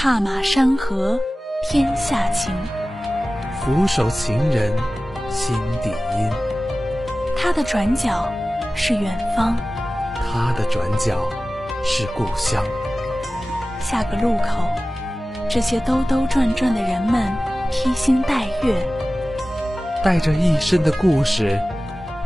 踏马山河天下情，俯首情人心底阴。他的转角是远方，他的转角是故乡。下个路口，这些兜兜转转的人们披星戴月，带着一身的故事，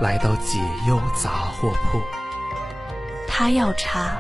来到解忧杂货铺。他要茶，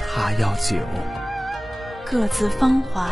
他要酒，各自芳华，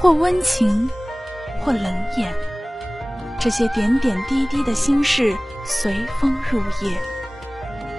或温情，或冷眼。这些点点滴滴的心事，随风入夜，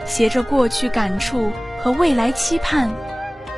携着过去感触和未来期盼。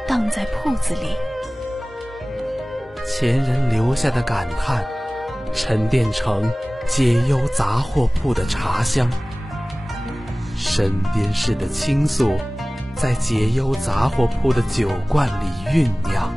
荡在铺子里，前人留下的感叹，沉淀成解忧杂货铺的茶香；身边事的倾诉，在解忧杂货铺的酒罐里酝酿。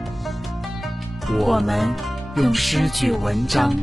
我们用诗句文章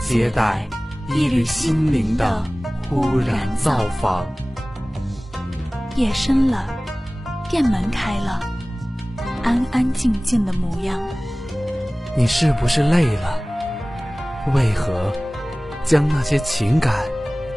接待一缕心灵的忽然造访。夜深了，店门开了。安安静静的模样，你是不是累了？为何将那些情感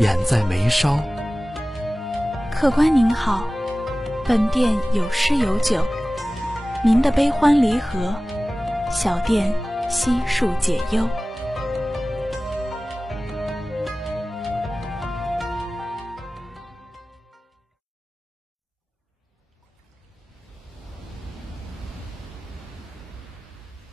掩在眉梢？客官您好，本店有诗有酒，您的悲欢离合，小店悉数解忧。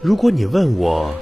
如果你问我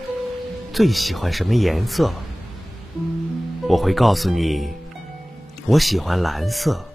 最喜欢什么颜色，我会告诉你，我喜欢蓝色，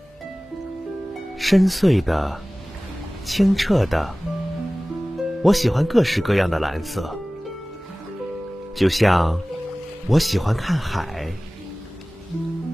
深邃的、清澈的。我喜欢各式各样的蓝色，就像我喜欢看海，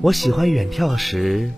我喜欢远眺时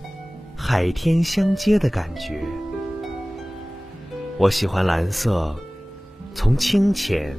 海天相接的感觉。我喜欢蓝色。从清浅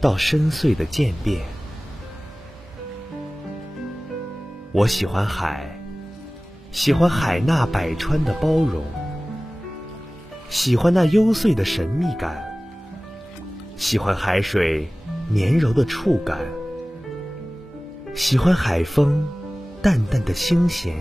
到深邃的渐变，我喜欢海，喜欢海纳百川的包容，喜欢那幽邃的神秘感，喜欢海水绵柔的触感，喜欢海风淡淡的清闲，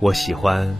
我喜欢。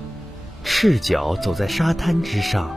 赤脚走在沙滩之上，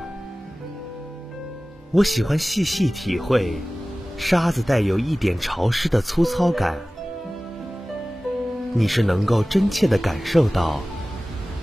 我喜欢细细体会沙子带有一点潮湿的粗糙感。你是能够真切的感受到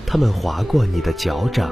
它们划过你的脚掌，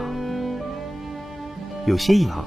有些痒，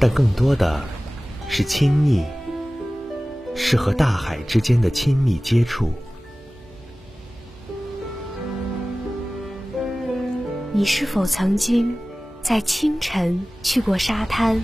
但更多的是亲密，是和大海之间的亲密接触。你是否曾经在清晨去过沙滩？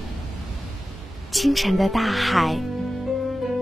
清晨的大海，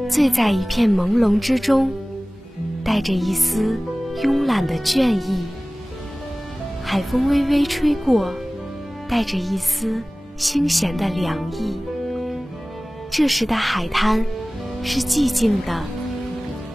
醉在一片朦胧之中，带着一丝慵懒的倦意。海风微微吹过，带着一丝清闲的凉意。这时的海滩是寂静的，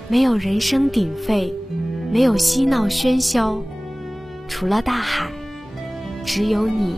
没有人声鼎沸，没有嬉闹喧嚣，除了大海。只有你，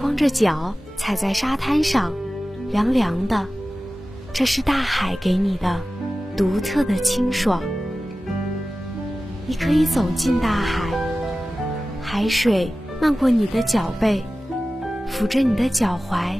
光着脚踩在沙滩上，凉凉的。这是大海给你的独特的清爽。你可以走进大海，海水漫过你的脚背，抚着你的脚踝。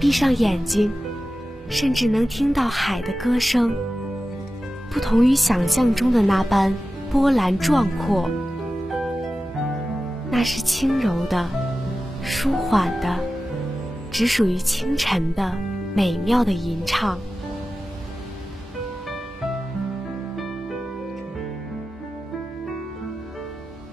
闭上眼睛，甚至能听到海的歌声，不同于想象中的那般波澜壮阔。那是轻柔的、舒缓的，只属于清晨的美妙的吟唱。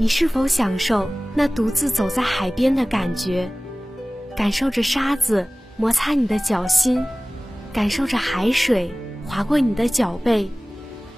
你是否享受那独自走在海边的感觉？感受着沙子摩擦你的脚心，感受着海水划过你的脚背，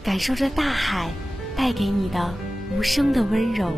感受着大海带给你的无声的温柔。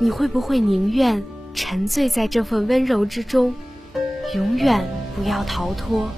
你会不会宁愿沉醉在这份温柔之中，永远不要逃脱？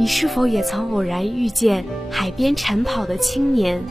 你是否也曾偶然遇见海边晨跑的青年？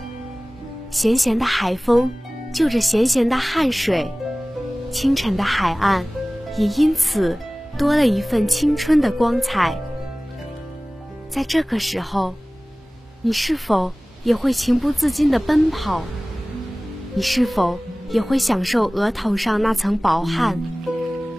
咸咸的海风，就着咸咸的汗水，清晨的海岸，也因此多了一份青春的光彩。在这个时候，你是否也会情不自禁地奔跑？你是否也会享受额头上那层薄汗，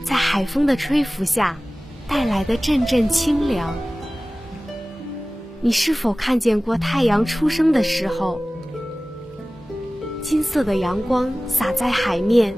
在海风的吹拂下带来的阵阵清凉？你是否看见过太阳出生的时候？金色的阳光洒在海面，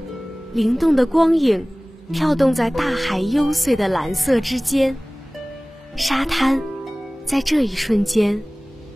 灵动的光影跳动在大海幽邃的蓝色之间。沙滩，在这一瞬间，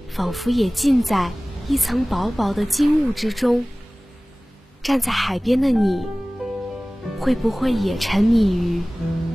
仿佛也浸在一层薄薄的金雾之中。站在海边的你，会不会也沉迷于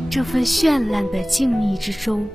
这份绚烂的静谧之中？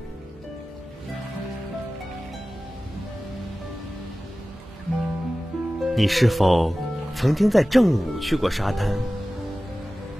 你是否曾经在正午去过沙滩？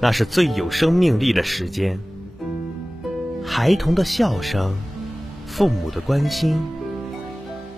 那是最有生命力的时间。孩童的笑声，父母的关心，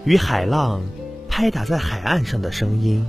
与海浪拍打在海岸上的声音，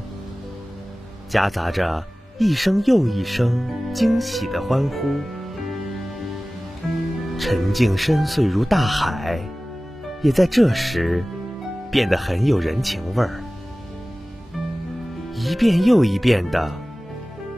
夹杂着一声又一声惊喜的欢呼。沉静深邃如大海，也在这时变得很有人情味儿。一遍又一遍的，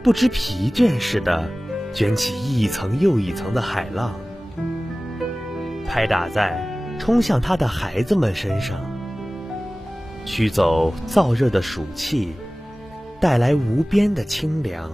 不知疲倦似的，卷起一层又一层的海浪，拍打在冲向他的孩子们身上，驱走燥热的暑气，带来无边的清凉，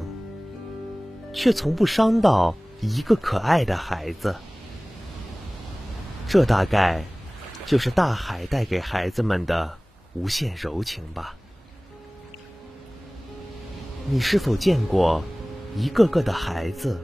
却从不伤到一个可爱的孩子。这大概就是大海带给孩子们的无限柔情吧。你是否见过一个个的孩子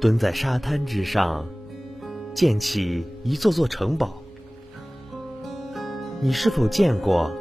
蹲在沙滩之上，建起一座座城堡？你是否见过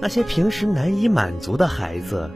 那些平时难以满足的孩子，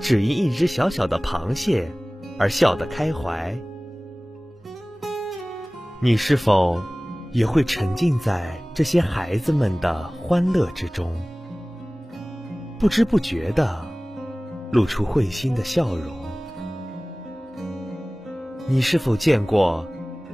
只因一只小小的螃蟹而笑得开怀？你是否也会沉浸在这些孩子们的欢乐之中，不知不觉的？露出会心的笑容。你是否见过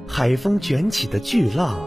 海风卷起的巨浪？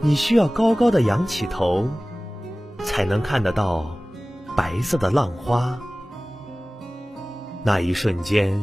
你需要高高的仰起头，才能看得到白色的浪花。那一瞬间，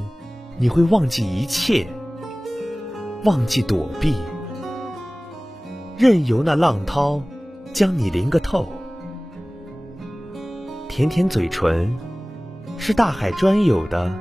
你会忘记一切，忘记躲避，任由那浪涛将你淋个透。舔舔嘴唇，是大海专有的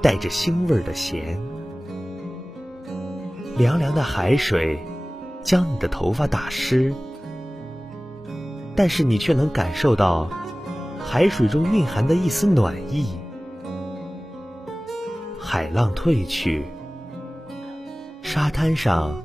带着腥味的咸。凉凉的海水将你的头发打湿，但是你却能感受到海水中蕴含的一丝暖意。海浪退去，沙滩上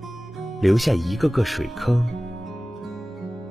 留下一个个水坑，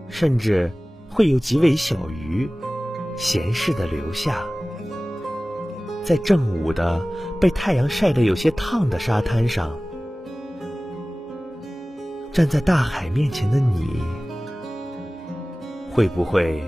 甚至会有几尾小鱼。闲适的留下，在正午的被太阳晒得有些烫的沙滩上，站在大海面前的你，会不会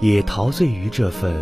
也陶醉于这份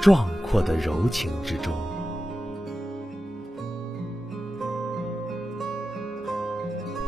壮阔的柔情之中？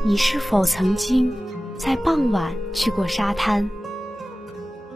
你是否曾经在傍晚去过沙滩？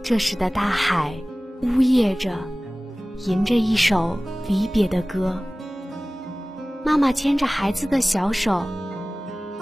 这时的大海。呜咽着，吟着一首离别的歌。妈妈牵着孩子的小手，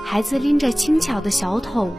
孩子拎着轻巧的小桶。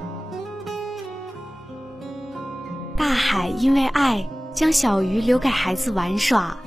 大海因为爱，将小鱼留给孩子玩耍；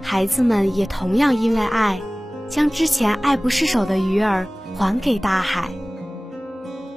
孩子们也同样因为爱，将之前爱不释手的鱼儿还给大海。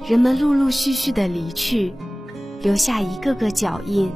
人们陆陆续续的离去，留下一个个脚印。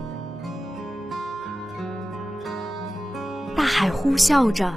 海呼啸着，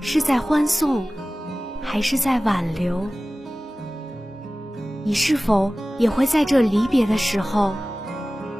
是在欢送，还是在挽留？你是否也会在这离别的时候，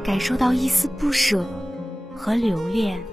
感受到一丝不舍和留恋？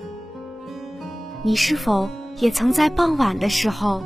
你是否也曾在傍晚的时候，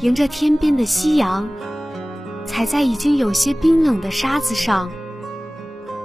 迎着天边的夕阳，踩在已经有些冰冷的沙子上，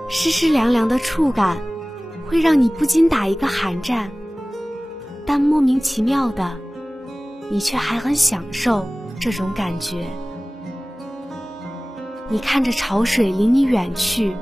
湿湿凉凉的触感会让你不禁打一个寒战，但莫名其妙的，你却还很享受这种感觉。你看着潮水离你远去，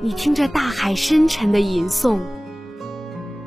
你听着大海深沉的吟诵，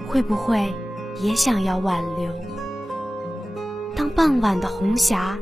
会不会也想要挽留？当傍晚的红霞。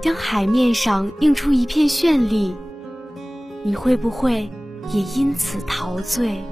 将海面上映出一片绚丽，你会不会也因此陶醉？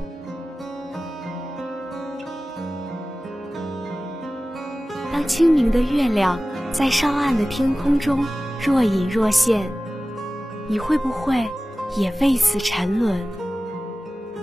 清明的月亮在稍暗的天空中若隐若现，你会不会也为此沉沦？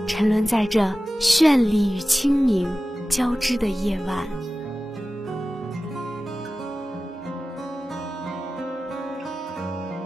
沉沦在这绚丽与清明交织的夜晚。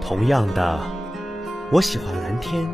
同样的，我喜欢蓝天。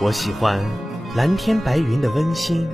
我喜欢蓝天白云的温馨，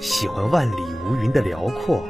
喜欢万里无云的辽阔，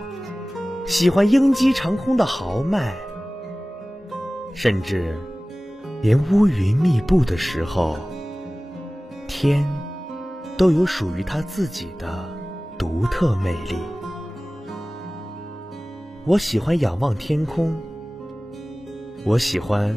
喜欢鹰击长空的豪迈。甚至，连乌云密布的时候，天都有属于它自己的独特魅力。我喜欢仰望天空。我喜欢。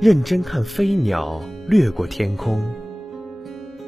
认真看飞鸟掠过天空，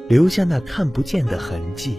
留下那看不见的痕迹。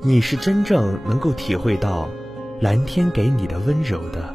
你是真正能够体会到蓝天给你的温柔的，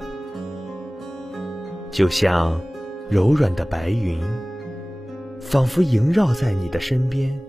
就像柔软的白云，仿佛萦绕在你的身边，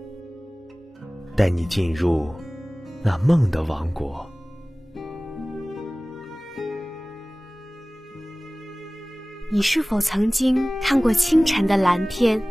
带你进入那梦的王国。你是否曾经看过清晨的蓝天？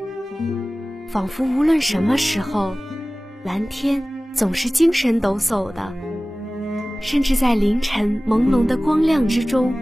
仿佛无论什么时候，蓝天总是精神抖擞的。甚至在凌晨朦胧的光亮之中，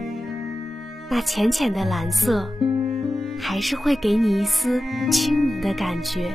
那浅浅的蓝色，还是会给你一丝清明的感觉。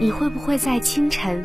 你会不会在清晨，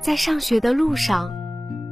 在上学的路上，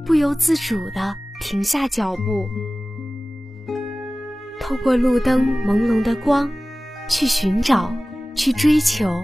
不由自主地停下脚步？透过路灯朦胧的光，去寻找，去追求，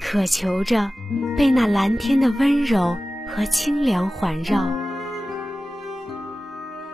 渴求着被那蓝天的温柔和清凉环绕。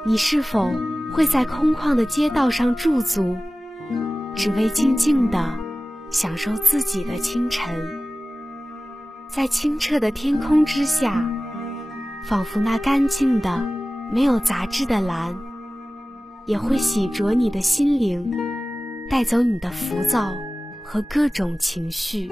你是否会在空旷的街道上驻足，只为静静的享受自己的清晨？在清澈的天空之下，仿佛那干净的、没有杂质的蓝。也会洗濯你的心灵，带走你的浮躁和各种情绪。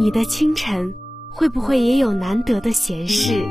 你的清晨会不会也有难得的闲适？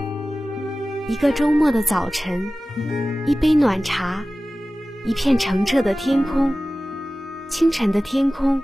一个周末的早晨，一杯暖茶，一片澄澈的天空。清晨的天空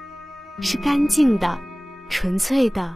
是干净的、纯粹的、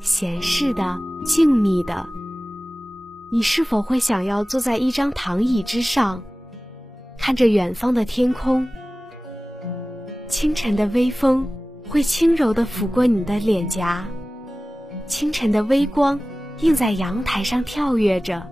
闲适的、静谧的。你是否会想要坐在一张躺椅之上，看着远方的天空？清晨的微风会轻柔地拂过你的脸颊，清晨的微光映在阳台上跳跃着。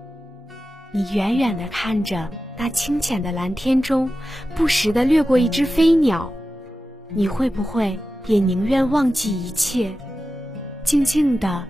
你远远地看着那清浅的蓝天中，不时地掠过一只飞鸟，你会不会也宁愿忘记一切，静静地？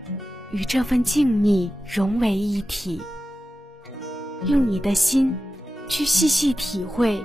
与这份静谧融为一体，用你的心去细细体会，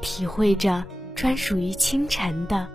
体会着专属于清晨的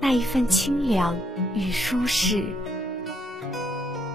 那一份清凉与舒适。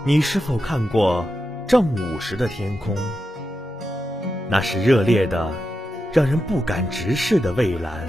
你是否看过正午时的天空？那是热烈的，让人不敢直视的蔚蓝。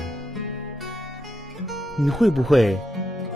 你会不会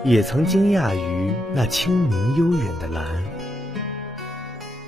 也曾惊讶于那清明悠远的蓝？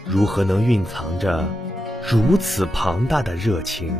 如何能蕴藏着如此庞大的热情？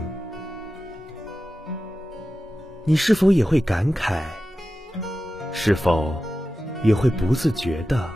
你是否也会感慨？是否也会不自觉的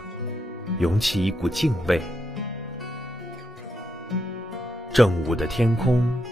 涌起一股敬畏？正午的天空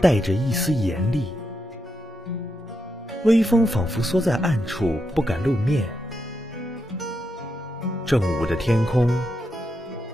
带着一丝严厉，微风仿佛缩在暗处不敢露面。正午的天空。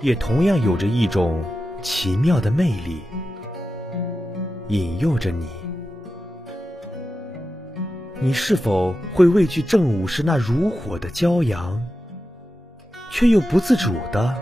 也同样有着一种奇妙的魅力。引诱着你。你是否会畏惧正午时那如火的骄阳，却又不自主的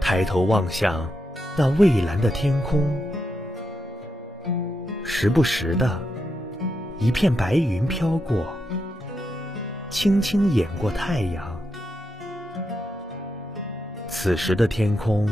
抬头望向那蔚蓝的天空？时不时的，一片白云飘过，轻轻掩过太阳。此时的天空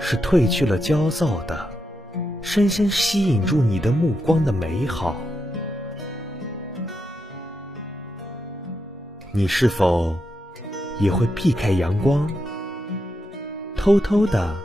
是褪去了焦躁的，深深吸引住你的目光的美好。你是否也会避开阳光，偷偷的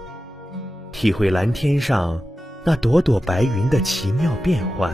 体会蓝天上那朵朵白云的奇妙变幻，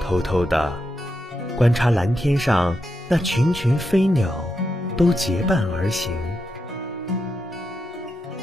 偷偷的观察蓝天上那群群飞鸟都结伴而行，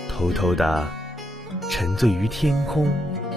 偷偷的沉醉于天空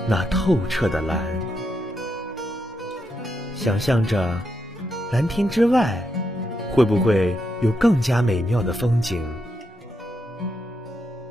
那透彻的蓝，想象着。蓝天之外，会不会有更加美妙的风景？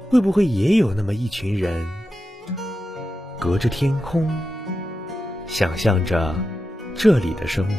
会不会也有那么一群人，隔着天空，想象着这里的生活？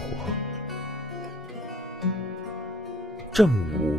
正午，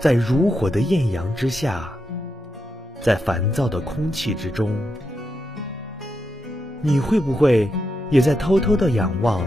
在如火的艳阳之下，在烦躁的空气之中，你会不会也在偷偷的仰望？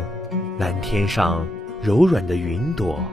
蓝天上柔软的云朵，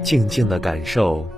静静的感受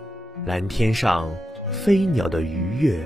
蓝天上飞鸟的愉悦，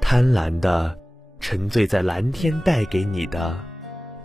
贪婪的沉醉在蓝天带给你的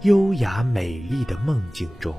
优雅美丽的梦境中。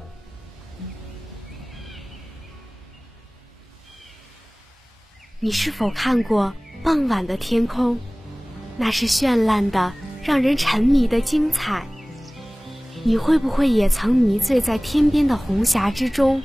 你是否看过傍晚的天空？那是绚烂的，让人沉迷的精彩。你会不会也曾迷醉在天边的红霞之中？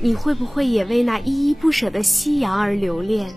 你会不会也为那依依不舍的夕阳而留恋？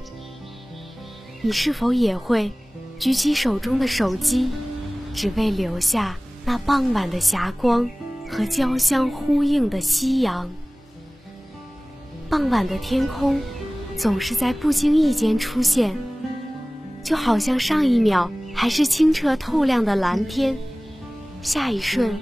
你是否也会举起手中的手机，只为留下那傍晚的霞光和交相呼应的夕阳？傍晚的天空总是在不经意间出现，就好像上一秒还是清澈透亮的蓝天。下一瞬，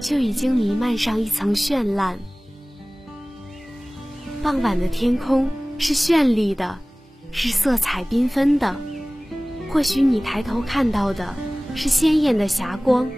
就已经弥漫上一层绚烂。傍晚的天空是绚丽的，是色彩缤纷的。或许你抬头看到的是鲜艳的霞光，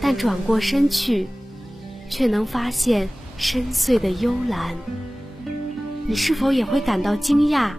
但转过身去，却能发现深邃的幽蓝。你是否也会感到惊讶？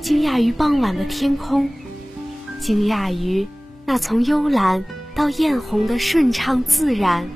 惊讶于傍晚的天空，惊讶于……那从幽蓝到艳红的顺畅自然，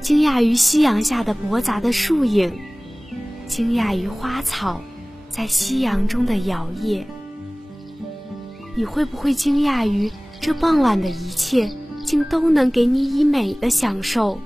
惊讶于夕阳下的驳杂的树影，惊讶于花草在夕阳中的摇曳。你会不会惊讶于这傍晚的一切竟都能给你以美的享受？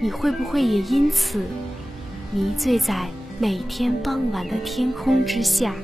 你会不会也因此迷醉在每天傍晚的天空之下？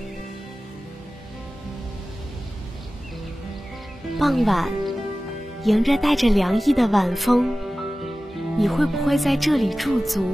傍晚，迎着带着凉意的晚风，你会不会在这里驻足，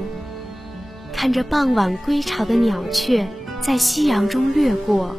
看着傍晚归巢的鸟雀在夕阳中掠过，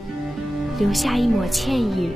留下一抹倩影；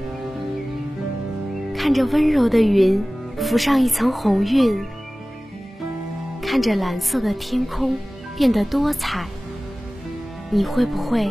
看着温柔的云浮上一层红晕；看着蓝色的天空变得多彩，你会不会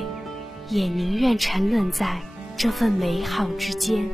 也宁愿沉沦在这份美好之间？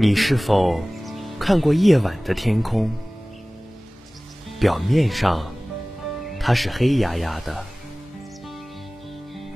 你是否看过夜晚的天空？表面上它是黑压压的，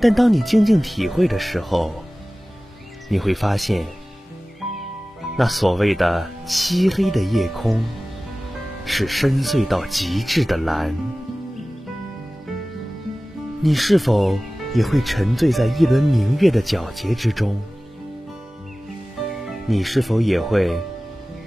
但当你静静体会的时候，你会发现，那所谓的漆黑的夜空，是深邃到极致的蓝。你是否也会沉醉在一轮明月的皎洁之中？你是否也会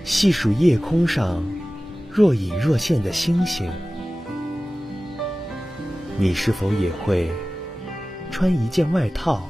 细数夜空上若隐若现的星星？你是否也会穿一件外套，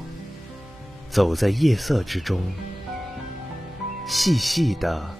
走在夜色之中，细细的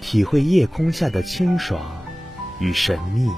体会夜空下的清爽与神秘？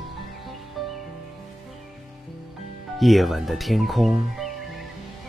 夜晚的天空，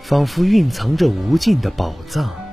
仿佛蕴藏着无尽的宝藏。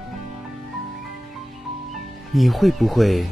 你会不会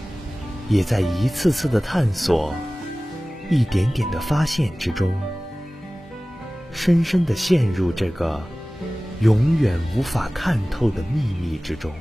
也在一次次的探索、一点点的发现之中，深深的陷入这个永远无法看透的秘密之中？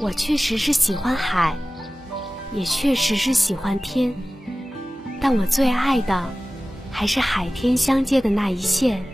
我确实是喜欢海，也确实是喜欢天，但我最爱的还是海天相接的那一线。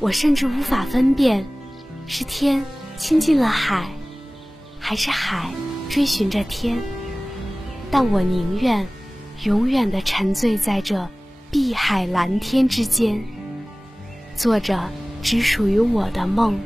我甚至无法分辨，是天亲近了海，还是海追寻着天。但我宁愿永远的沉醉在这碧海蓝天之间，做着只属于我的梦，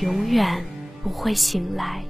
永远。不会醒来。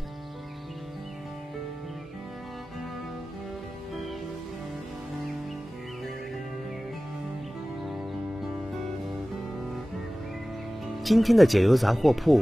今天的解忧杂货铺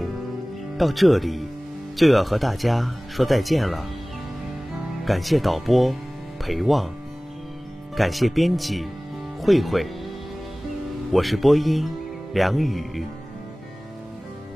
到这里就要和大家说再见了。感谢导播裴望，感谢编辑慧慧，我是播音梁宇，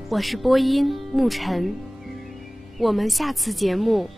我是播音沐晨。我们下次节目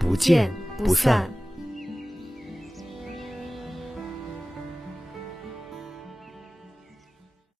不见不散。